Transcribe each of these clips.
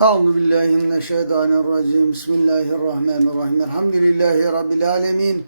Euzu billahi mineşşeytanirracim. Bismillahirrahmanirrahim. Elhamdülillahi rabbil alamin.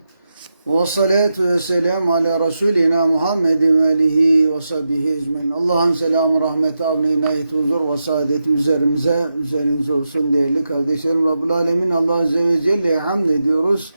Ve salatu ve selam ala Resulina Muhammedin ve alihi ve sahbihi ecmaîn. Allah'ın selamı, rahmeti, avni, inayeti, huzur ve saadeti üzerimize, üzerinize olsun değerli kardeşlerim. Rabbul Alemin Allah Azze ve Celle'ye hamd ediyoruz.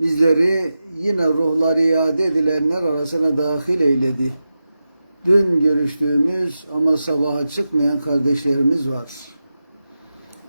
Bizleri yine ruhları iade edilenler arasına dahil eyledi. Dün görüştüğümüz ama sabaha çıkmayan kardeşlerimiz var.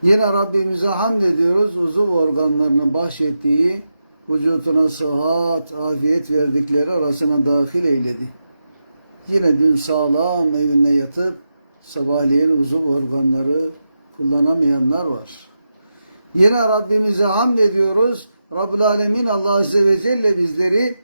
Yine Rabbimize hamd ediyoruz. Uzuv organlarını bahşettiği, vücuduna sıhhat, afiyet verdikleri arasına dahil eyledi. Yine dün sağlam evinde yatıp sabahleyin uzuv organları kullanamayanlar var. Yine Rabbimize hamd ediyoruz. Rabbul Alemin Allah Azze ve Celle bizleri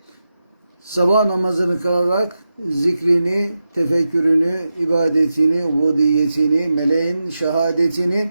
sabah namazını kılarak zikrini, tefekkürünü, ibadetini, ubudiyetini, meleğin şehadetini,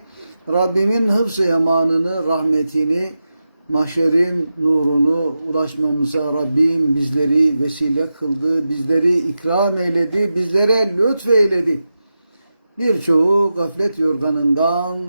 Rabbimin hıfz-ı emanını, rahmetini, mahşerin nurunu ulaşmamıza Rabbim bizleri vesile kıldı, bizleri ikram eyledi, bizlere lütfeyledi. Birçoğu gaflet yorganından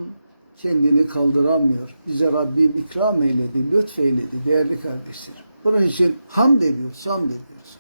kendini kaldıramıyor. Bize Rabbim ikram eyledi, lütfeyledi değerli kardeşlerim. Bunun için hamd ediyoruz, hamd ediyoruz.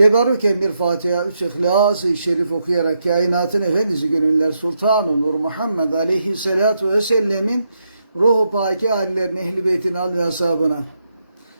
Tebarüken bir Fatiha, üç İhlas-ı Şerif okuyarak kainatın efendisi gönüller Sultan-ı Nur Muhammed Aleyhisselatu Vesselam'in ruhu paki hallerine, ehl-i beytin al ve ashabına,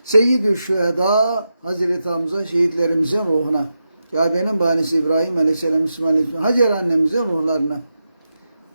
Seyyid-i Şüheda Hazreti Hamza şehitlerimizin ruhuna, Kabe'nin banisi İbrahim Aleyhisselam, İsmail Aleyhisselam, Hacer annemizin ruhlarına,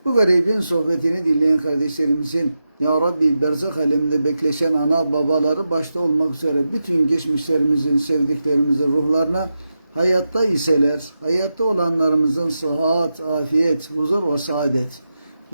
bu garibin sohbetini dinleyen kardeşlerimizin Ya Rabbi berzak aleminde bekleşen ana babaları başta olmak üzere bütün geçmişlerimizin, sevdiklerimizin ruhlarına hayatta iseler, hayatta olanlarımızın sıhhat, afiyet, huzur ve saadet,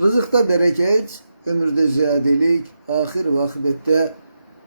rızıkta bereket, ömürde ziyadelik, ahir ve akıbette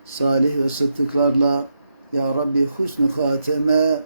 salih ve sıddıklarla Ya Rabbi husnü hateme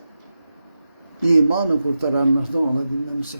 imanı kurtaranlardan olabilmemize.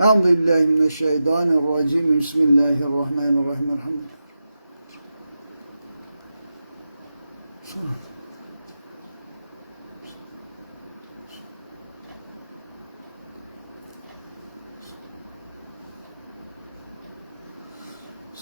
Elhamdülillahi mineşşeytanirracim. Bismillahirrahmanirrahim. Elhamdülillah.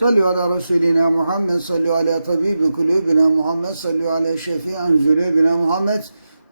Sallu ala Resulina Muhammed, sallu ala tabibi kulübina Muhammed, sallu ala şefi'an zülübina Muhammed,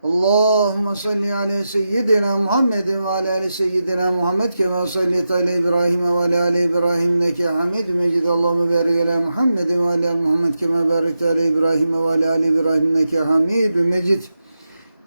Allahümme salli ala seyyidina Muhammed ve ala ali seyyidina Muhammed. Kema sallit ala İbrahim ve ala ali İbrahim neke hamid mecid. Allahümme barik ala Muhammed ve ala Muhammed. Kema barik ala İbrahim ve ala ali İbrahim neke hamid mecid.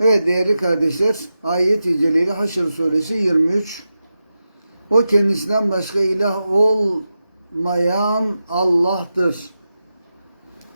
Evet değerli kardeşler ayet-i celile Haşr suresi 23 O kendisinden başka ilah olmayan Allah'tır.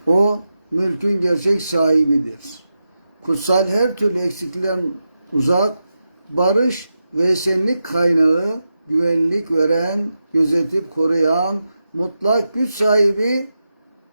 O mülkün gerçek sahibidir kutsal her türlü eksiklikten uzak, barış ve esenlik kaynağı, güvenlik veren, gözetip koruyan, mutlak güç sahibi,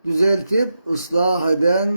düzeltip ıslah eden,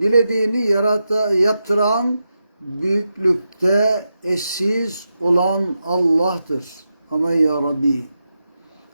dilediğini yarata, yaptıran, büyüklükte eşsiz olan Allah'tır. Ama ya Rabbi,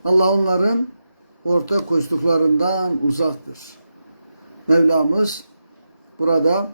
Allah onların ortak koştuklarından uzaktır. Mevlamız burada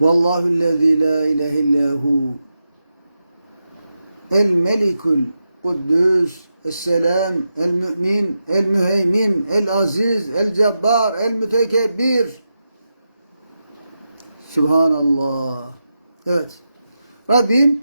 Vallahu allazi la ilahe illahu El melikul kuddüs Es-selam, el-mü'min, el-müheymin, el-aziz, el-cebbar, el-mütekebbir. Subhanallah. Evet. Rabbim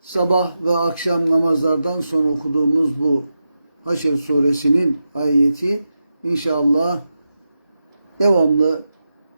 sabah ve akşam namazlardan sonra okuduğumuz bu Haşr suresinin ayeti inşallah devamlı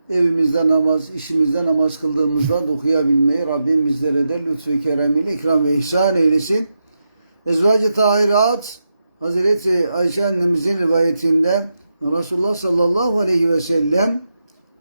evimizde namaz, işimizde namaz kıldığımızda da okuyabilmeyi Rabbim bizlere de lütfü keremiyle ikram ve ihsan eylesin. Ezvacı Tahirat Hazreti Ayşe annemizin rivayetinde Resulullah sallallahu aleyhi ve sellem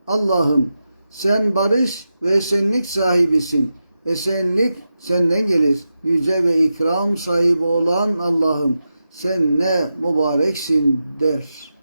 Allah'ım sen barış ve esenlik sahibisin. Esenlik senden gelir. Yüce ve ikram sahibi olan Allah'ım sen ne mübareksin der.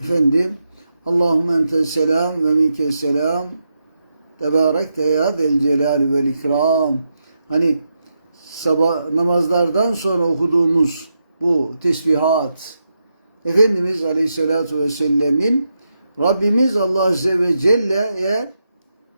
Efendim Allahümme entes selam ve minke selam. Tebarekte ya del celal vel ikram. Hani sabah namazlardan sonra okuduğumuz bu tesbihat Efendimiz Aleyhisselatü Vesselam'ın Rabbimiz Allah Azze ve Celle'ye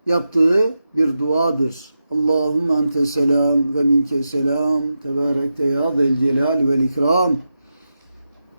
yaptığı bir duadır. Allahümme ente selam ve minke selam tebarekte ya del celal vel ikram.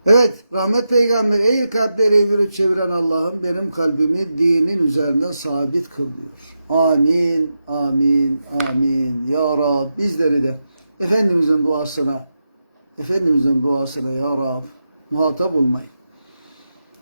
Evet, rahmet peygamber ey kalpleri evirip çeviren Allah'ım benim kalbimi dinin üzerine sabit kıl diyor. Amin, amin, amin. Ya Rab bizleri de Efendimizin duasına, Efendimizin duasına Ya Rab muhatap olmayın.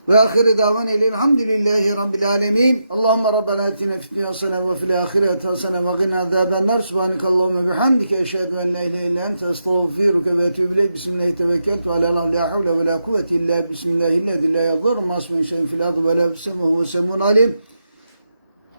Ve ahire davan elhamdülillahi rabbil alemin. Allahümme rabbena atina fid dünya hasene ve fil ahireti hasene ve gina azaben nar. Subhaneke Allahümme bihamdike eşhedü en la ilahe illa ente estağfiruke ve etûbü ileyk. Bismillahi tevekkeltu ve ala la havle ve la kuvvete illa bismillahillezî la yadurru ma ismihi şey'un fil ardı ve la fis semâ ve huve semûn alim.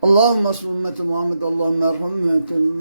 Allahümme salli ümmeti Muhammed, Allahümme erham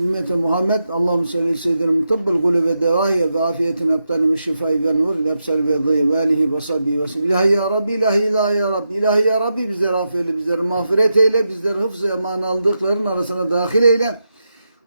ümmeti- Muhammed, Allahümme salli seyyidina tıbbıl gulü ve devâhiye ve afiyetin abdani ve şifayı ve nur, lebsel ve dıyı ve alihi ve sabbi ve sallim. İlahi ya Rabbi, ilahi ilahi ya Rabbi, ilahi ya Rabbi bizleri affeyle, bizleri mağfiret eyle, bizleri hıfz-ı eman aldıkların arasına dahil eyle.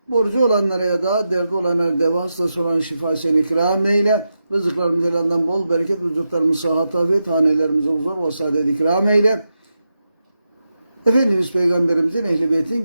Borcu olanlara ya da derdi olanlara deva, hastası olan şifa sen ikram eyle. Rızıklarımız elinden bol bereket, rızıklarımız sıhhat afiyet, hanelerimize huzur ve saadet ikram eyle. Efendimiz Peygamberimizin ehli beytin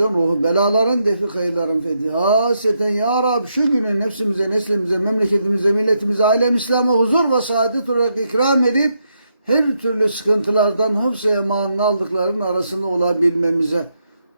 ruhu belaların defi kayıların fethi haseten ya Rab şu günü nefsimize, neslimize, memleketimize, milletimize, alem İslam'a huzur ve saadet olarak ikram edip her türlü sıkıntılardan hıfz-ı emanını aldıklarının arasında olabilmemize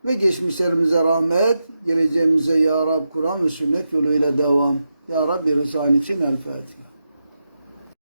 ve geçmişlerimize rahmet, geleceğimize ya Rab Kur'an ve sünnet yoluyla devam. Ya Rabbi rızan için El Fatiha.